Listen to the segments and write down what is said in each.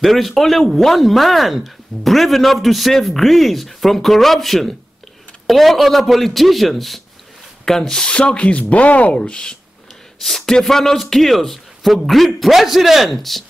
There is only one man brave enough to save Greece from corruption. All other politicians can suck his balls. Stefanos Chios for Greek president.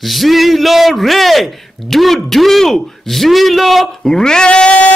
Zilo Re, do do, Zilo Re.